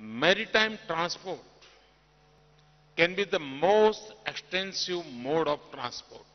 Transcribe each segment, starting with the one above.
maritime transport can be the most extensive mode of transport.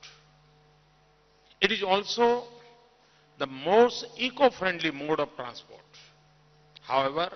It is also the most eco-friendly mode of transport. However,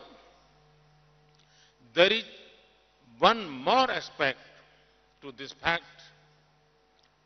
there is one more aspect to this fact,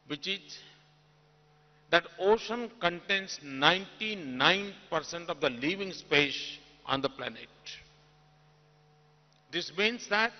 which is that ocean contains 99% of the living space on the planet. This means that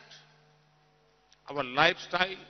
our lifestyle,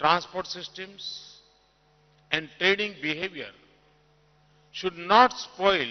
transport systems, and trading behavior should not spoil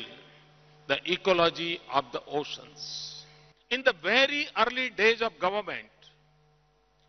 the ecology of the oceans. In the very early days of government,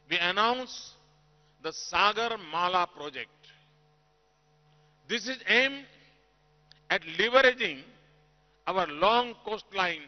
we announced the Sagar Mala project. This is aimed at leveraging our long coastline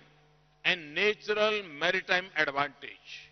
and natural maritime advantage.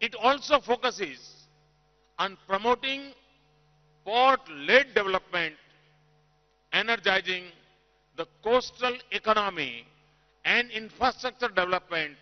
It also focuses on promoting port-led development, energizing the coastal economy and infrastructure development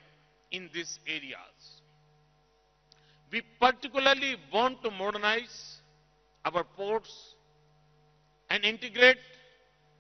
in these areas. We particularly want to modernize our ports and integrate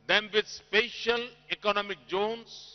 them with special economic zones,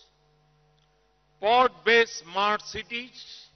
port-based smart cities,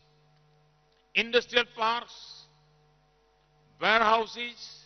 industrial parks, warehouses,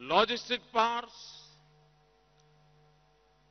logistic parks,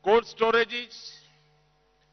cold storages,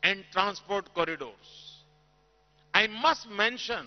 and transport corridors. I must mention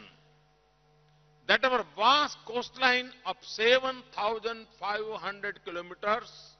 that our vast coastline of 7,500 kilometers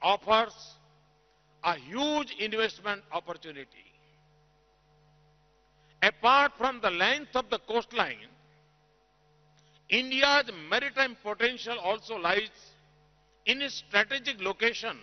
offers a huge investment opportunity. Apart from the length of the coastline, India's maritime potential also lies in its strategic location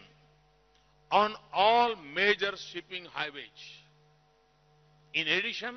on all major shipping highways. In addition,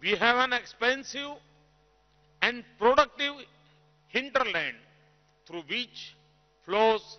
we have an expansive and productive hinterland through which flows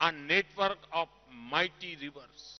a network of mighty rivers.